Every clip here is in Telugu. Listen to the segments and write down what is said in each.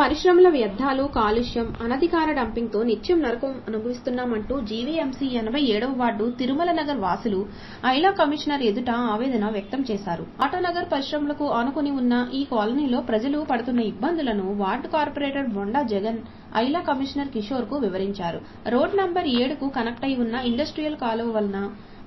పరిశ్రమల వ్యర్థాలు కాలుష్యం అనధికార డంపింగ్తో నిత్యం నరకం అనుభవిస్తున్నామంటూ జీవీఎంసీ ఎనభై ఏడవ వార్డు తిరుమల నగర్ వాసులు ఐలా కమిషనర్ ఎదుట ఆవేదన వ్యక్తం చేశారు. ఆటోనగర్ పరిశ్రమలకు ఆనుకుని ఉన్న ఈ కాలనీలో ప్రజలు పడుతున్న ఇబ్బందులను వార్డు కార్పొరేటర్ బొండా జగన్ ఐలా కమిషనర్ కిషోర్కు వివరించారు. రోడ్ నంబర్ ఏడుకు కనెక్ట్ అయి ఉన్న ఇండస్ట్రియల్ కాలువ వలన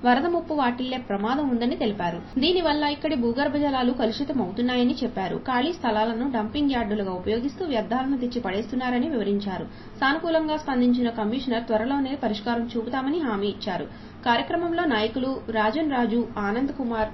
వరద ముప్పు వాటిల్లే ప్రమాదం ఉందని తెలిపారు. దీనివల్ల ఇక్కడి భూగర్భ జలాలు కలుషితం అవుతున్నాయని చెప్పారు. ఖాళీ స్థలాలను డంపింగ్ యార్డులుగా ఉపయోగిస్తూ వ్యర్థాలను తెచ్చి పడేస్తున్నారని వివరించారు. సానుకూలంగా స్పందించిన కమిషనర్ త్వరలోనే పరిష్కారం చూపుతామని హామీ ఇచ్చారు. కార్యక్రమంలో నాయకులు Rajan Raju Anand Kumar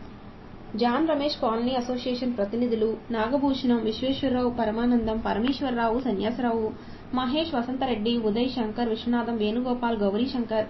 John Ramesh colony association ప్రతినిధులు నాగభూషణం విశ్వేశ్వరరావు పరమానందం పరమేశ్వరరావు సన్యాసరావు మహేష్ వసంతరెడ్డి ఉదయ్ శంకర్ విశ్వనాథం వేణుగోపాల్ గౌరీ శంకర్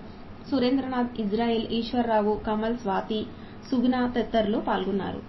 సురేంద్రనాథ్ ఇజ్రాయెల్ ఈశ్వర్రావు కమల్ స్వాతి సుగుణ తదితరులు పాల్గొన్నారు.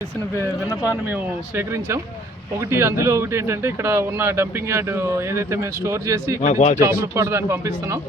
చేసిన విన్నపాన్ని మేము స్వీకరించాం. ఒకటి అందులో ఒకటి ఏంటంటే ఇక్కడ ఉన్న డంపింగ్ యార్డ్ ఏదైతే మేము స్టోర్ చేసి కాపులపాడు దాన్ని పంపిస్తున్నాం.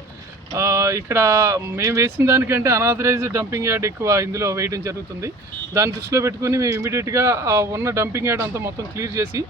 ఆ, ఇక్కడ మేము వేసిన దానికంటే అనాథరైజ్ డంపింగ్ యార్డ్ ఎక్కువ ఇందులో వేయడం జరుగుతుంది. దాన్ని దృష్టిలో పెట్టుకుని మేము ఇమీడియట్గా ఆ ఉన్న డంపింగ్ యార్డ్ అంతా మొత్తం క్లియర్ చేసి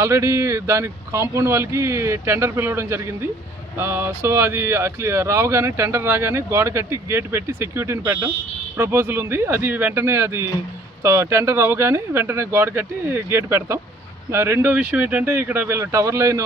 ఆల్రెడీ దాని కాంపౌండ్ వాళ్ళకి టెండర్ పిలవడం జరిగింది. సో అది రావగానే టెండర్ రాగానే గోడ కట్టి గేట్ పెట్టి సెక్యూరిటీని పెట్టడం ప్రపోజల్ ఉంది. అది వెంటనే అది టెండర్ అవ్వగానే వెంటనే గోడ కట్టి గేట్ పెడతాం. రెండో విషయం ఏంటంటే ఇక్కడ వీళ్ళ టవర్ లైన్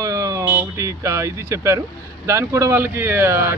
ఒకటి ఇది చెప్పారు. దానికి కూడా వాళ్ళకి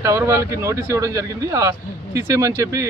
టవర్ వాళ్ళకి నోటీస్ ఇవ్వడం జరిగింది. తీసేయమని చెప్పి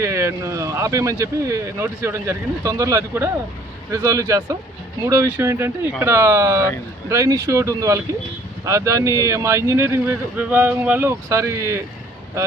ఆపేయమని చెప్పి నోటీస్ ఇవ్వడం జరిగింది. తొందరలో అది కూడా రిజాల్వ్ చేస్తాం. మూడో విషయం ఏంటంటే ఇక్కడ డ్రైన్ ఇష్యూ ఒకటి ఉంది వాళ్ళకి. దాన్ని మా ఇంజనీరింగ్ విభాగం వాళ్ళు ఒకసారి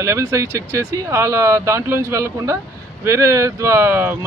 లెవెల్స్ అయ్యి చెక్ చేసి వాళ్ళ దాంట్లోంచి వెళ్ళకుండా వేరే ద్వా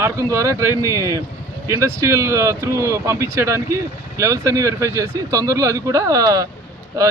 మార్గం ద్వారా డ్రైన్ని ఇండస్ట్రియల్ త్రూ పంపించేయడానికి లెవెల్స్ అన్ని వెరిఫై చేసి తొందరలో అది కూడా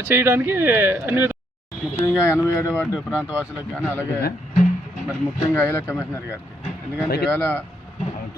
చేయడానికి అన్ని ముఖ్యంగా ఎనభై ఏడు వార్డు ప్రాంత వాసులకు కానీ అలాగే మరి ముఖ్యంగా ఐలా కమిషనర్ గారికి. ఎందుకంటే ఈవేళ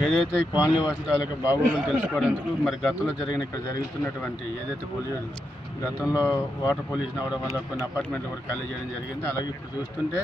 ఏదైతే ఈ కాలనీ వాసుల తాలూకా బాగోగులు తెలుసుకోవడానికి మరి గతంలో జరిగిన ఇక్కడ జరుగుతున్నటువంటి ఏదైతే పొల్యూషన్ గతంలో వాటర్ పొల్యూషన్ అవడం వల్ల కొన్ని అపార్ట్మెంట్లు కూడా ఖాళీ చేయడం జరిగింది. అలాగే ఇప్పుడు చూస్తుంటే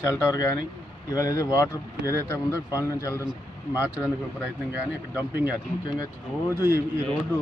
సెల్ టవర్ కానీ ఇవాళ ఏదైతే వాటర్ ఏదైతే ఉందో కాలనీ నుంచి వెళ్ళడం మార్చడానికి ప్రయత్నం కానీ ఇక్కడ డంపింగ్ యార్డ్ ముఖ్యంగా రోజు ఈ రోడ్డు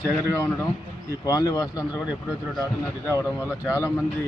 చీకటిగా ఉండడం ఈ కాలనీ వాసులందరూ కూడా ఎప్పుడో రోడ్డు ఆడుతున్నారు అవడం వల్ల చాలామంది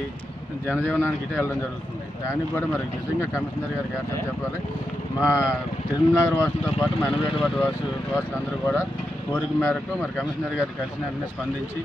జనజీవనానికి ఇటే వెళ్ళడం జరుగుతుంది. దానికి కూడా మరి నిజంగా కమిషనర్ గారికి ఏర్పాటు చెప్పాలి. మా తిరుమలనగర్ వాసులతో పాటు మా ఎనభై ఏడు వాటి వాసు వాసులందరూ కూడా కోరిక మేరకు మరి కమిషనర్ గారికి కలిసిన వెంటనే స్పందించి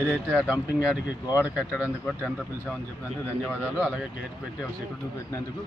ఏదైతే ఆ డంపింగ్ యార్డ్కి గోడ కట్టడానికి కూడా టెండర్ పిలిచామని చెప్పినందుకు ధన్యవాదాలు. అలాగే గేట్ పెట్టి ఒక సెక్యూరిటీ పెట్టినందుకు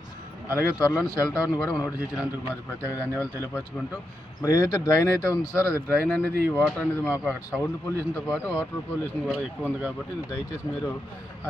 అలాగే త్వరలోనే సెల్ టవర్ని కూడా నోటీస్ ఇచ్చినందుకు మరి ప్రత్యేక ధన్యవాదాలు తెలియపరచుకుంటూ మరి ఏదైతే డ్రైన్ అయితే ఉంది సార్ అది డ్రైన్ అనేది ఈ వాటర్ అనేది మాకు అక్కడ సౌండ్ పొల్యూషన్తో పాటు వాటర్ పొల్యూషన్ కూడా ఎక్కువ ఉంది కాబట్టి దయచేసి మీరు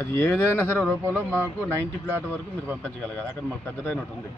అది ఏదైనా సరే రూపంలో మాకు నైంటీ ప్లాట్ వరకు మీరు పంపించగలగాలి. అక్కడ మాకు పెద్ద డ్రైన్ ఒకటి ఉంది.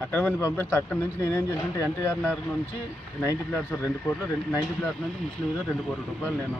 అక్కడ మనం పంపిస్తే అక్కడ నుంచి నేనేం చేసింటే ఎన్టీఆర్ నగర్ నుంచి నైంటీ ప్లాట్స్ రెండు కోట్లు రెండు నైంటీ ప్లాట్స్ నుంచి ముస్లిం మీద రెండు కోట్ల రూపాయలు నేను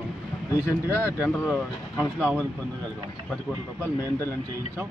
రీసెంట్గా టెండర్ కౌన్సిల్ ఆమోదం పొందగలిగాం. పది కోట్ల రూపాయలు మెయింటైన్ అని చేయించాం.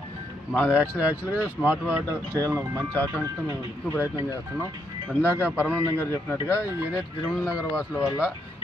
మా యాక్చువల్ యాక్చువల్గా స్మార్ట్ వార్డ్ చేయాలని ఒక మంచి ఆకాంక్షతో మేము ఎక్కువ ప్రయత్నం చేస్తున్నాం. ఇందాక పరమానందం గారు చెప్పినట్టుగా ఏదైతే తిరుమల నగర వాసుల వల్ల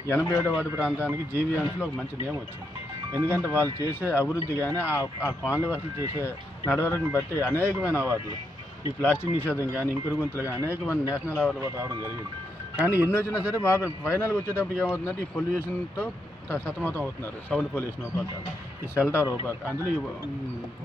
ఎనభై ఏడో వార్డు ప్రాంతానికి జీవీఎంసీలో ఒక మంచి నియమం వచ్చింది. ఎందుకంటే వాళ్ళు చేసే అభివృద్ధి కానీ ఆ ఆ కాలనీ వాసులు చేసే నడవడికని బట్టి అనేకమైన అవార్డులు. ఈ ప్లాస్టిక్ నిషేధం కానీ ఇంకుడు గుంతలు కానీ అనేకమైన నేషనల్ లెవెల్ కూడా రావడం జరిగింది. కానీ ఎన్ని వచ్చినా సరే మాకు ఫైనల్గా వచ్చేటప్పుడు ఏమవుతుందంటే ఈ పొల్యూషన్తో సతమతం అవుతున్నారు. సౌండ్ పొల్యూషన్ ఒక ఈ షెల్టర్ ఒక అందులో ఈ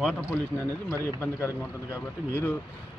వాటర్ పొల్యూషన్ అనేది మరి ఇబ్బందికరంగా ఉంటుంది కాబట్టి మీరు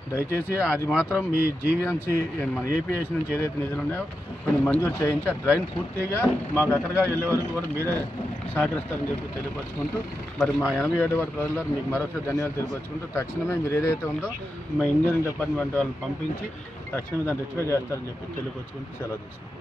దయచేసి అది మాత్రం మీ జీవీఎంసీ మన ఏపీఎస్ నుంచి ఏదైతే నిధులు ఉన్నాయో కొన్ని మంజూరు చేయించి ఆ డ్రైన్ పూర్తిగా మాకు అక్కడగా వెళ్ళే వరకు కూడా మీరే సహకరిస్తారని చెప్పి తెలియపరచుకుంటూ మరి మా ఎనభై ఏడు వారి ప్రజలు మీకు మరొకసారి ధన్యవాదాలు తెలియపరచుకుంటూ తక్షణమే మీరు ఏదైతే ఉందో మా ఇంజనీరింగ్ డిపార్ట్మెంట్ వాళ్ళని పంపించి తక్షణమే దాన్ని రెక్టిఫై చేస్తారని చెప్పి తెలియపరుచుకుంటూ సెలవు తీసుకుంటాం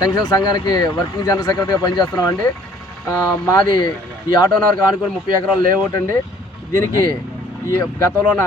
సంక్షేమ సంఘానికి వర్కింగ్ జనరల్ సెక్రటరీగా పనిచేస్తున్నామండి. మాది ఈ ఆటోనగర్కి ఆనుకుని ముప్పై ఎకరాలు లేఅవుట్ అండి. దీనికి ఈ గతంలోన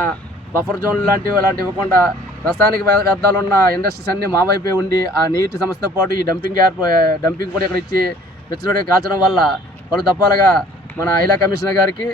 బఫర్ జోన్లు లాంటివి అలాంటివి ఇవ్వకుండా రసాయనిక వ్యర్థాలు ఉన్న ఇండస్ట్రీస్ అన్నీ మా వైపే ఉండి ఆ నీటి సమస్యతో పాటు ఈ డంపింగ్ ఏర్పా డంపింగ్ కూడా ఇక్కడ ఇచ్చి వెచ్చలోడే కాల్చడం వల్ల పలు దప్పాలుగా మన ఐలా కమిషనర్ గారికి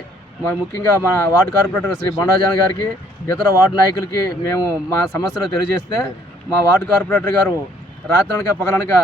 ముఖ్యంగా మన వార్డు కార్పొరేటర్ శ్రీ బొండాజాన్ గారికి ఇతర వార్డు నాయకులకి మేము మా సమస్యలు తెలియజేస్తే మా వార్డు కార్పొరేటర్ గారు రాత్రనక పగలనక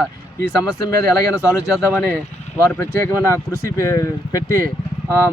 ఈ సమస్య మీద ఎలాగైనా సాల్వ్ చేద్దామని వారు ప్రత్యేకమైన కృషి పె- పెట్టి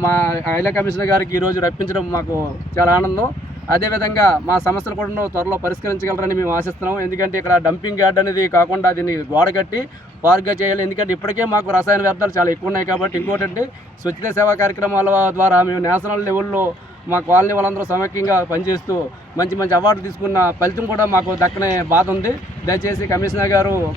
మా ఐలా కమిషనర్ గారికి ఈరోజు రప్పించడం మాకు చాలా ఆనందం అదేవిధంగా మా సమస్యలు కూడా త్వరలో పరిష్కరించగలరని మేము ఆశిస్తున్నాం. ఎందుకంటే ఇక్కడ డంపింగ్ యార్డ్ అనేది కాకుండా దీన్ని గోడ కట్టి పార్క్గా చేయాలి. ఎందుకంటే ఇప్పటికే మాకు రసాయన వ్యర్థాలు చాలా ఎక్కువ ఉన్నాయి కాబట్టి ఇంకోటంటే స్వచ్ఛత సేవా కార్యక్రమాల ద్వారా మేము నేషనల్ లెవెల్లో మా కాలనీ వాళ్ళందరూ సమైక్యంగా పనిచేస్తూ మంచి మంచి అవార్డు తీసుకున్న ఫలితం కూడా మాకు దక్కనే బాధ ఉంది. దయచేసి కమిషనర్ గారు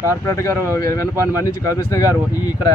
కార్పొరేటర్ గారు వినపాన్ని మన్నించి కమిషనర్ గారు ఈ ఇక్కడ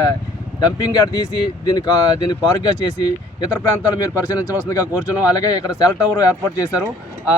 డంపింగ్ యార్డ్ తీసి దీన్ని కా- దీన్ని పార్క్గా చేసి ఇతర ప్రాంతాలు మీరు పరిశీలించవలసిందిగా కోరుచున్నాం. అలాగే ఇక్కడ సెల్ టవర్ ఏర్పాటు చేశారు. ఆ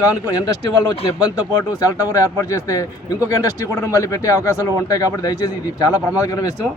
కానుకు ఇండస్ట్రీ వల్ల వచ్చిన ఇబ్బందితో పాటు సెల్ టవర్ ఏర్పాటు చేస్తే ఇంకొక ఇండస్ట్రీ కూడా మళ్ళీ పెట్టే అవకాశాలు ఉంటాయి కాబట్టి దయచేసి ఇది చాలా ప్రమాదకరమైన విషయం.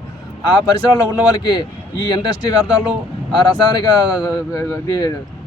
ఆ పరిసరాల్లో ఉన్న వాళ్ళకి ఈ ఇండస్ట్రీ వ్యర్థాలు ఆ రసాయనిక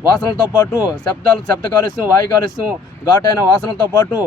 వాసనలతో పాటు శబ్దాలు శబ్ద కాలుష్యం వాయు కాలుష్యం ఘాటైన వాసనలతో పాటు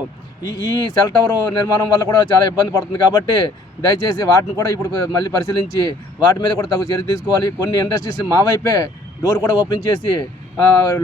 ఈ ఈ సెల్ టవర్ నిర్మాణం వల్ల కూడా చాలా ఇబ్బంది పడుతుంది కాబట్టి దయచేసి వాటిని కూడా ఇప్పుడు మళ్ళీ పరిశీలించి వాటి మీద కూడా తగు చర్య తీసుకోవాలి. కొన్ని ఇండస్ట్రీస్ మా వైపే డోర్ కూడా ఓపెన్ చేసి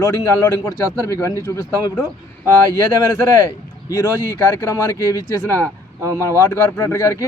లోడింగ్ అన్లోడింగ్ కూడా చేస్తున్నారు. మీకు అన్నీ చూపిస్తాము ఇప్పుడు. ఏదేమైనా సరే ఈరోజు ఈ కార్యక్రమానికి విచ్చేసిన మన వార్డు కార్పొరేటర్ గారికి